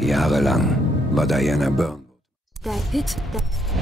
Jahrelang war Diana Byrne. David, da Denken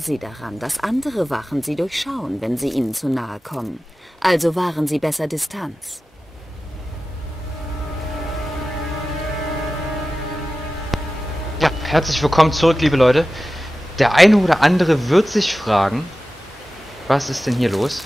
Sie daran, dass andere Wachen Sie durchschauen, wenn Sie ihnen zu nahe kommen. Also wahren Sie besser Distanz. Ja, herzlich willkommen zurück, liebe Leute. Der eine oder andere wird sich fragen, was ist denn hier los?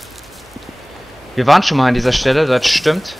Wir waren schon mal an dieser Stelle, das stimmt.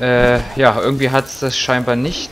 Äh, ja, irgendwie hat es das scheinbar nicht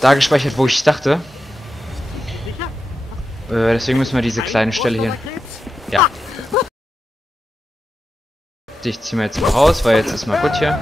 da gespeichert, wo ich dachte. Äh, deswegen müssen wir diese kleine Stelle hier... Ja. Ich ziehe mir jetzt mal raus, weil jetzt ist mal gut hier.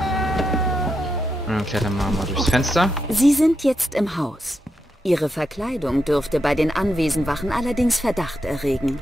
Und dann klettern wir mal durchs Fenster. Sie sind jetzt im Haus. Ihre Verkleidung dürfte bei den Anwesenwachen allerdings Verdacht erregen.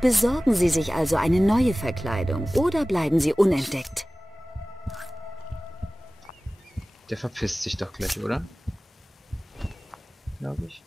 Besorgen Sie sich also eine neue Verkleidung oder bleiben Sie unentdeckt. Der verpisst sich doch gleich, oder? Glaube ich.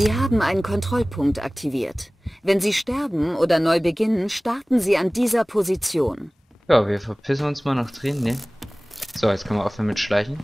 Sie haben einen Kontrollpunkt aktiviert. Wenn Sie sterben oder neu beginnen, starten Sie an dieser Position. Ja, wir verpissen uns mal nach drin, ne? So, jetzt können wir aufhören mit Schleichen.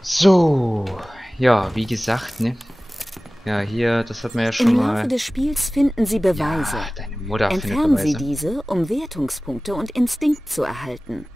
So, ja, wie gesagt, ne? Ja, hier, das hat man ja schon Im mal... Laufe des Spiels finden Sie Beweise. Ja, deine Mutter Entfernen findet Sie Beweise. diese, um Wertungspunkte und Instinkt zu erhalten.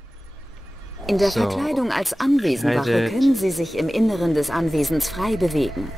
In der Verkleidung als Anwesenwache können Sie sich im Inneren des Anwesens frei bewegen.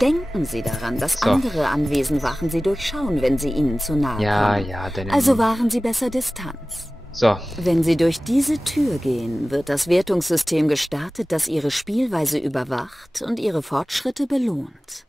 Denken Sie daran, dass So. andere Anwesenwachen Sie durchschauen, wenn Sie ihnen zu nahe Ja, kommen. ja, deine... Also wahren Sie besser Distanz. So, Wenn Sie durch diese Tür gehen, wird das Wertungssystem gestartet, das Ihre Spielweise überwacht und Ihre Fortschritte belohnt.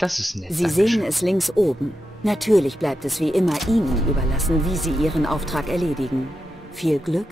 das ist nett. Sie Dankeschön. sehen es links oben. Natürlich bleibt es wie immer Ihnen überlassen, wie Sie Ihren Auftrag erledigen. Viel Glück.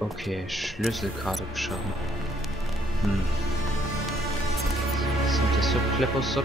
Okay, Schlüsselkarte beschaffen. Hm. Sind das so Kleppersott?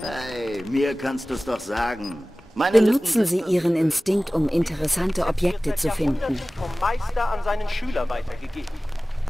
Hey, mir kannst du's doch sagen. Meine Benutzen Sie Ihren Instinkt, um interessante Objekte zu finden. Vom Meister an seinen Schüler weitergegeben.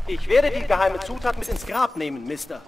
Ich werde die geheime Zutat mit ins Grab nehmen, Mister.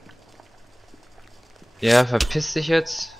Ja, verpiss dich jetzt.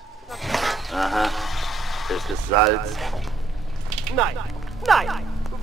Ist es Salz? Nein, nein,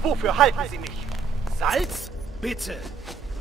wofür halten Sie mich? Salz? Bitte.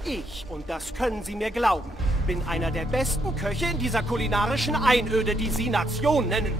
Ich, und das können Sie mir glauben, bin einer der besten Köche in dieser kulinarischen Einöde, die Sie Nation nennen.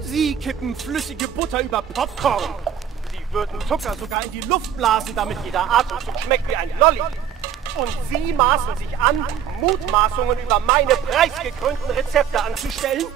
Sie kippen flüssige Butter über Popcorn. Sie würden Zucker sogar in die Luft blasen, damit jeder Atemzug schmeckt wie ein Lolli. Und Sie maßen sich an, Mutmaßungen über meine preisgekrönten Rezepte anzustellen?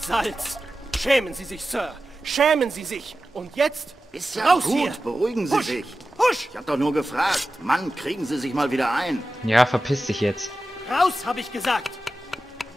Salz. Schämen Sie sich, Sir. Schämen Sie sich. Und jetzt Ist ja raus gut, hier. beruhigen Sie Husch, sich. Husch, Ich hab doch nur gefragt. Mann, kriegen Sie sich mal wieder ein. Ja, verpiss dich jetzt. raus, habe ich gesagt.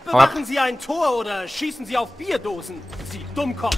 Bewachen Sie ein Tor oder schießen Sie auf Bierdosen, Sie Dummkopf.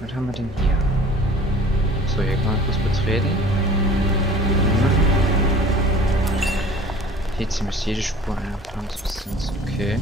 Was haben wir denn hier? So, hier kann man kurz betreten. Hier ziemlich jede Spur einer Pflanzensubstanz. Okay.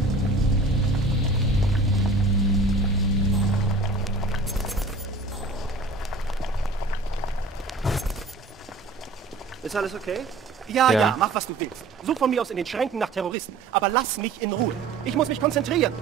Ist alles okay? Ja, Ja. ja, mach was du willst. Such von mir aus in den Schränken nach Terroristen. Aber lass mich in Ruhe. Ich muss mich konzentrieren.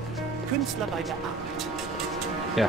Künstler bei der Arbeit. Ja.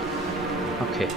Okay.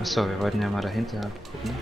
Achso, wir wollten ja mal dahinter gucken.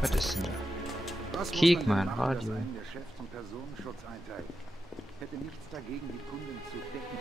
Was ist denn da? Kiek mal, Radio. Der Chef zum Personenschutz einteilt. Hätte nichts dagegen, die Kunden zu decken.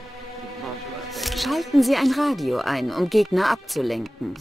Schalten Sie ein Radio ein, um Gegner abzulenken.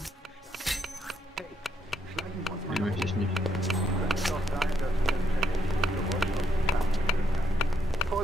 Nee, möchte ich nicht.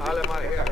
Alle mal her.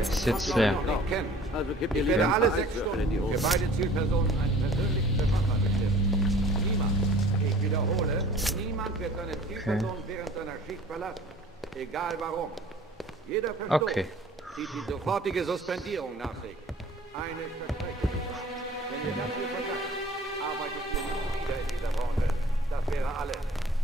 Ist jetzt leer. Also gib dir lieber alle sechs Stunden für beide Zielpersonen einen persönlichen wiederhole, niemand wird seine Zielperson während seiner Schicht verlassen. Egal warum. Jeder Verstoß Okay. zieht die sofortige Suspendierung nach sich. Eine Versprechung. Wenn ihr das hier verkackt, arbeitet ihr nie wieder in dieser Branche. Das wäre alles.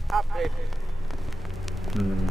Abtreten. Hm.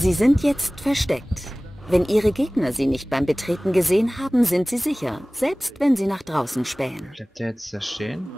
Sie sind jetzt versteckt. Wenn Ihre Gegner Sie nicht beim Betreten gesehen haben, sind Sie sicher, selbst wenn Sie nach draußen spähen. Bleibt der jetzt da stehen?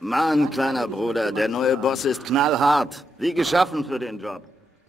Mann, kleiner Bruder, der neue Boss ist knallhart. Wie geschaffen für den Job.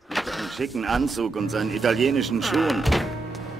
Mit seinem schicken Anzug und seinen italienischen Schuhen.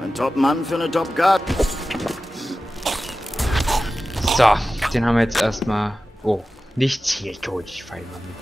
Ein Top-Mann für eine Top-Guard. So, den haben wir jetzt erstmal... Oh, nichts hier tot, ich fall mal mit.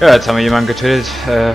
Ja, jetzt haben wir jemanden getötet, äh,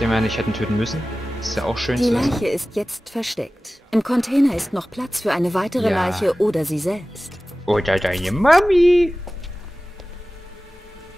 den wir nicht hätten töten müssen. Ist ja auch schön Die. Leiche ist jetzt versteckt. Im Container ist noch Platz für eine weitere Ja. Leiche oder Sie selbst. Oder deine Mami.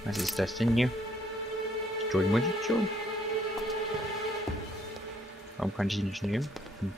Was ist das denn hier? Stuhlmunition. Warum kann ich die nicht nehmen? Hm.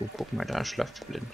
Oh, guck mal, da schlaft blind.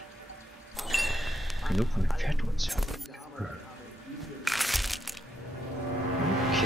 Genug von Pferd uns ja.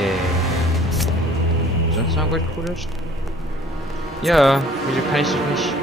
Okay. Sonst noch was Cooles? Ja, wieso kann ich das nicht?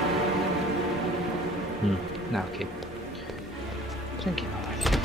Hm, na okay. Dann gehen wir mal wieder.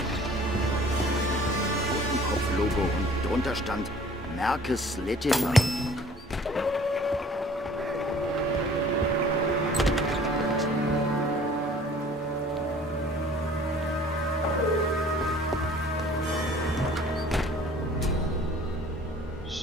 Kopflogo und drunter stand Merkes Letifer.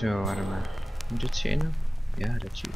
So, warte mal. Und die Zähne? Ja, der Typ.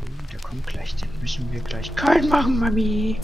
Oh, der kommt gleich. Den müssen wir gleich kalt machen, Mami.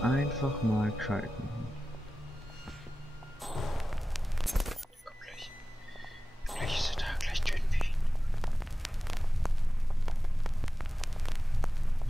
Einfach mal kalt machen. Komm gleich. Gleich ist er da. Gleich töten wir ihn.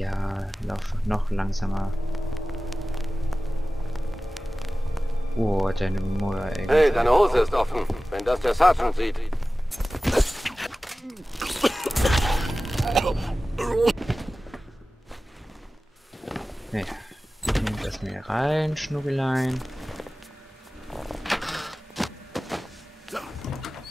Ja, lauf noch langsamer. Oh, deine Mutter, ey. Hey, deine Hose ist offen, wenn das der Sergeant sieht. Nee. Ich nehme das mir rein, Schnuggelein.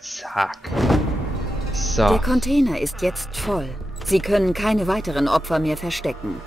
Zack. Der So. Container ist jetzt voll. Sie können keine weiteren Opfer mehr verstecken.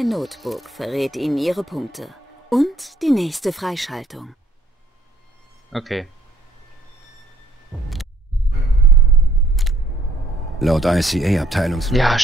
Ihr Notebook verrät Ihnen Ihre Punkte. Und die nächste Freischaltung. Okay. Laut ICA-Abteilungs... Ja.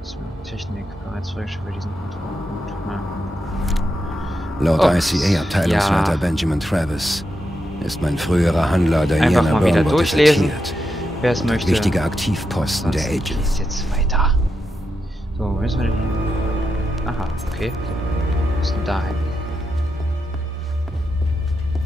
So, Technik bereits für diesen Kontroll. Gut, na. Laut Oh, ICA-Abteilungsleiter ja. Benjamin Travis ist mein früherer Handler Diana mal wieder Burnwood durchlesen, desertiert. Wer es möchte. Wichtige Aktivposten der geht's jetzt weiter? So, wo müssen wir denn? Aha, okay. Ist denn da hin?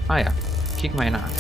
Ah ja, kick mal einer an.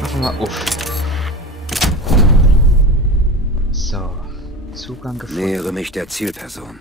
Machen wir auf. So, Zugang gefunden. Nähere mich der Zielperson.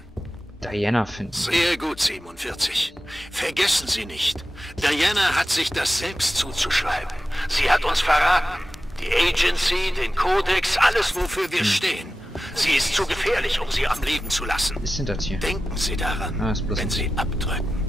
Diana finden. Sehr gut, 47. Vergessen Sie nicht, Diana hat sich das selbst zuzuschreiben. Sie hat uns verraten. Die Agency, den Kodex, alles, wofür wir stehen. Sie ist zu gefährlich, um sie am Leben zu lassen. Was ist denn das hier? Denken Sie daran, Ah, wenn Sie abdrücken.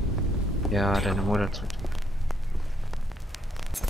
Ja, deine Mutter tut.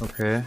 Okay.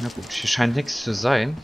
Na gut, hier scheint nichts zu sein.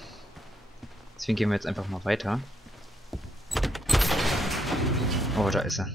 Deswegen gehen wir jetzt einfach mal weiter. Oh, da ist er.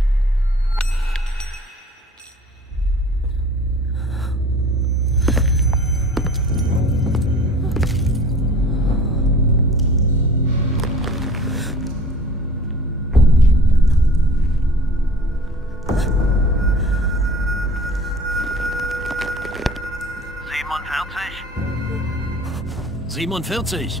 47.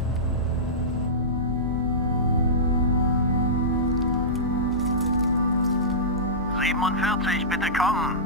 Siebenundvierzig, bitte kommen.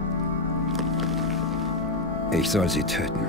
Ich soll sie töten.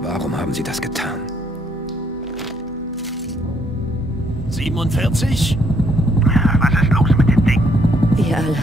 Warum haben Sie das getan? 47? Was ist los mit dem Ding? Wir alle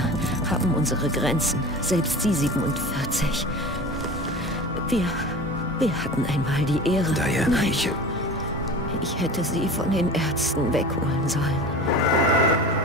haben unsere Grenzen, selbst Sie 47. Wir wir hatten einmal die Ehre. Diana, Nein. ich... Ich hätte sie von den Ärzten wegholen sollen.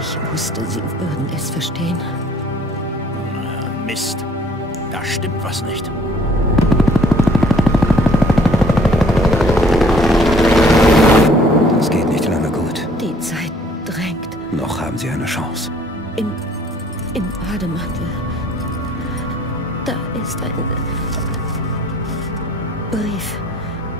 Ich wusste, sie würden es verstehen. Mist. Da stimmt was nicht.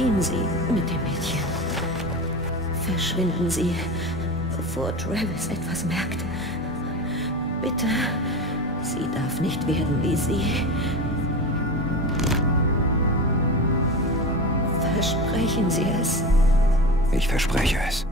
Fliehen Sie mit dem Mädchen. Verschwinden Sie, bevor Travis etwas merkt. Bitte, sie darf nicht werden wie Sie. Versprechen Sie es. Ich verspreche es.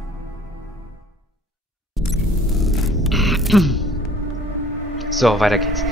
So, weiter geht's.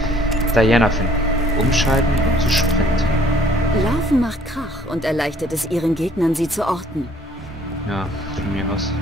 Diana finden. Umschalten, um zu sprinten. Laufen macht Krach und erleichtert es ihren Gegnern, sie zu orten. Ja, von mir aus.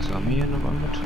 So, haben wir hier noch irgendwas?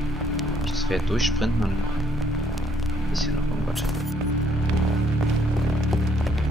Das wäre durchsprinten und ist hier noch irgendwas.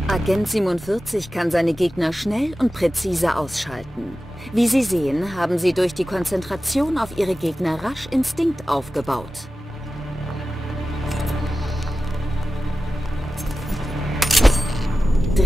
Agent 47 kann seine Gegner schnell und präzise ausschalten. Wie Sie sehen, haben sie durch die Konzentration auf ihre Gegner rasch Instinkt aufgebaut.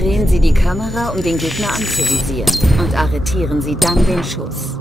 Drehen Sie die Kamera, um den Gegner anzuvisieren und arretieren Sie dann den Schuss.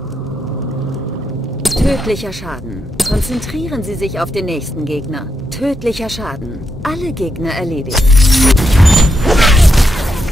Tödlicher Schaden. Konzentrieren Sie sich auf den nächsten Gegner. Tödlicher Schaden. Alle Gegner erledigt.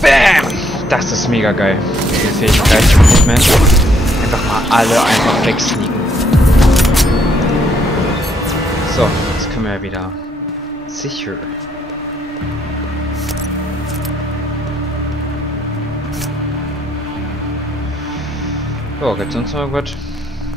Bam! Das ist mega geil. Die Fähigkeit Hitman. Einfach mal alle einfach wegsneaken. So, jetzt können wir ja wieder sicher So, gibt's sonst noch irgendwas?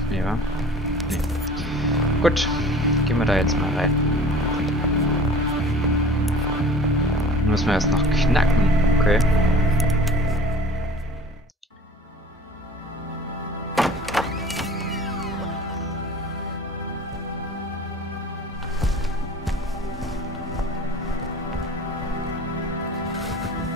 Ja. Nee. Gut. Gehen wir da jetzt mal rein. Müssen wir erst noch knacken. Okay.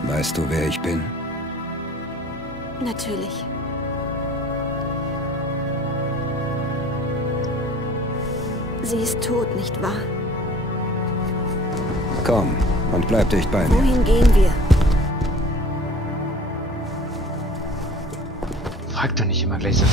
Weißt du, wer ich bin? Natürlich. Sie ist tot, nicht wahr? Komm und bleib dicht bei mir. Wohin gehen wir? Frag doch nicht immer gleich so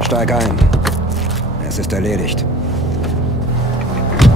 Steig ein. Es ist erledigt.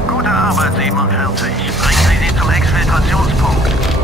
Gute Arbeit, 47. Bringen Sie sie zum Exfiltrationspunkt.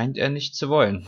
Scheint er nicht zu wollen.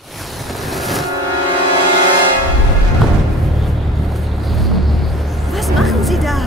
Was machen Sie da?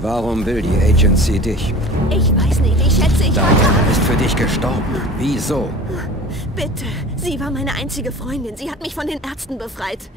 Warum will die Agency dich? Ich weiß nicht, ich schätze, ich Diana ist für dich gestorben. Wieso? Bitte, sie war meine einzige Freundin. Sie hat mich von den Ärzten befreit.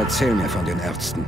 Erzähl mir von den Ärzten.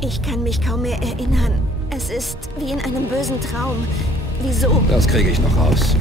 Ich kann mich kaum mehr erinnern. Es ist wie in einem bösen Traum. Wieso? Das kriege ich noch raus.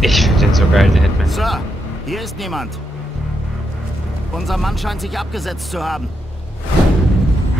Ich finde den so geil, den Hitman. Sir, hier ist niemand. Unser Mann scheint sich abgesetzt zu haben.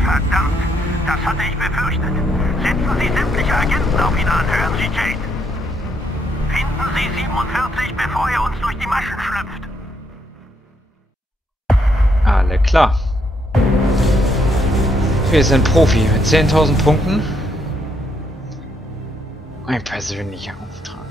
Verdammt, das hatte ich befürchtet. Setzen Sie sämtliche Agenten auf ihn an, hören Sie, Jade. Finden Sie 47, bevor er uns durch die Maschen schlüpft. Alle klar. Wir sind Profi mit 10.000 Punkten. Ein persönlicher Auftrag.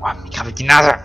Boah, mir krabbelt die Nase.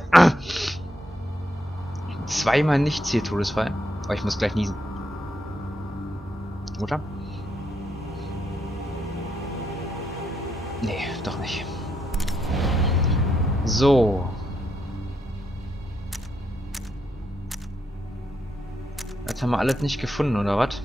Zweimal nicht Zieltodesfall. Aber ich muss gleich niesen. Oder? Nee, doch nicht. So. Jetzt haben wir alles nicht gefunden, oder was?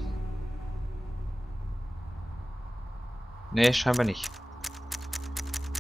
Nee, scheinbar nicht.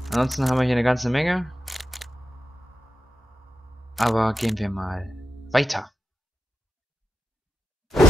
Ansonsten haben wir hier eine ganze Menge. Aber gehen wir mal weiter. Du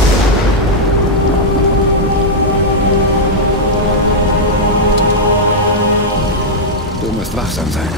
musst wachsam sein.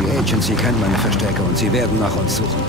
Die Agency kennt meine Verstecke und sie werden nach uns suchen.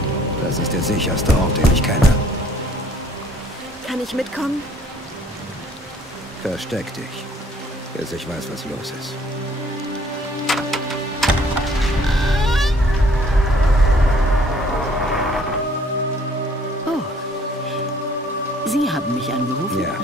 Das ist der sicherste Ort, den ich kenne. Kann ich mitkommen? Versteck dich, bis ich weiß, was los ist. Oh. Sie haben mich angerufen? Ja,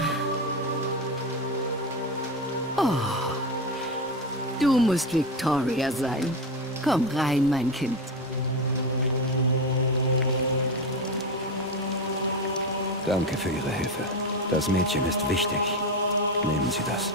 Oh. Du musst Victoria sein. Komm rein, mein Kind. Danke für Ihre Hilfe. Das Mädchen ist wichtig. Nehmen Sie das.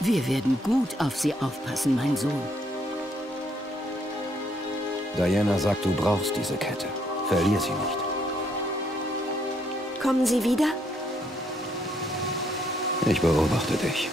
Wir werden gut auf sie aufpassen, mein Sohn. Diana sagt, du brauchst diese Kette. Verlier sie nicht. Kommen Sie wieder? Ich beobachte dich.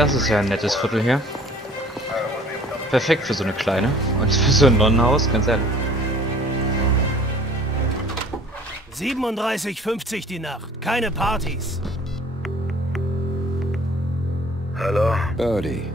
Das ist ja ein nettes Viertel hier. Perfekt für so eine kleine. Und für so ein Nonnenhaus, ganz ehrlich. 37,50 die Nacht. Keine Partys. Hallo? Birdie,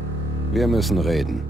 wir müssen reden.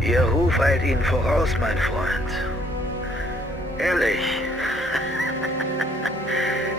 Ihr Ruf eilt Ihnen voraus, mein Freund. Ehrlich.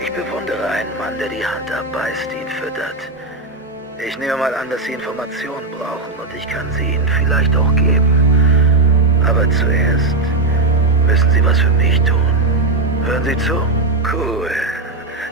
Ich bewundere einen Mann, der die Hand abbeißt, die ihn füttert. Ich nehme mal an, dass Sie Informationen brauchen und ich kann sie Ihnen vielleicht auch geben. Aber zuerst müssen Sie was für mich tun. Hören Sie zu? Cool.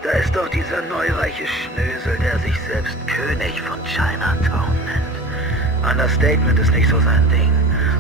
Da ist doch dieser neureiche Schnösel, der sich selbst König von Chinatown nennt. Understatement ist nicht so sein Ding.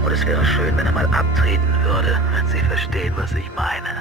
Und es wäre schön, wenn er mal abtreten würde, wenn Sie verstehen, was ich meine.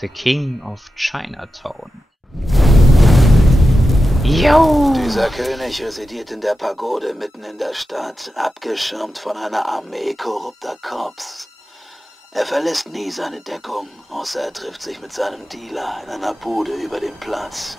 The King of Chinatown. Yo! Dieser König residiert in der Pagode mitten in der Stadt, abgeschirmt von einer Armee korrupter Cops. Er verlässt nie seine Deckung, außer er trifft sich mit seinem Dealer in einer Bude über dem Platz.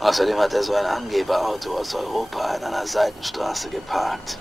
Außerdem hat er so ein Angeberauto aus Europa in einer Seitenstraße geparkt.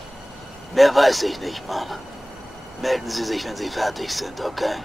Mehr weiß ich nicht, Mann. Melden Sie sich, wenn Sie fertig sind, okay?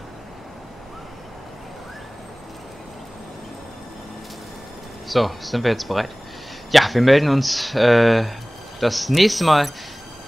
So, sind wir jetzt bereit? Ja, wir melden uns äh, das nächste Mal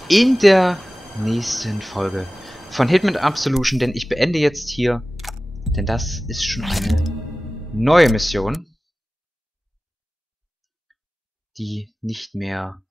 in der nächsten Folge von Hitman Absolution, denn ich beende jetzt hier, denn das ist schon eine neue Mission. die nicht mehr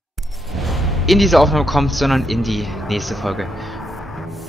in diese Aufnahme kommt, sondern in die nächste Folge.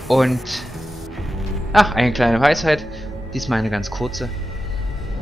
Und, ach, eine kleine Weisheit, diesmal eine ganz kurze.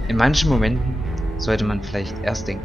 In manchen Momenten sollte man vielleicht erst denken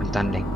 und dann denken.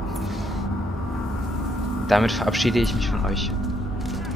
Damit verabschiede ich mich von euch.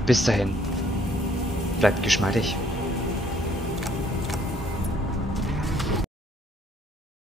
Bis dahin, bleibt geschmeidig.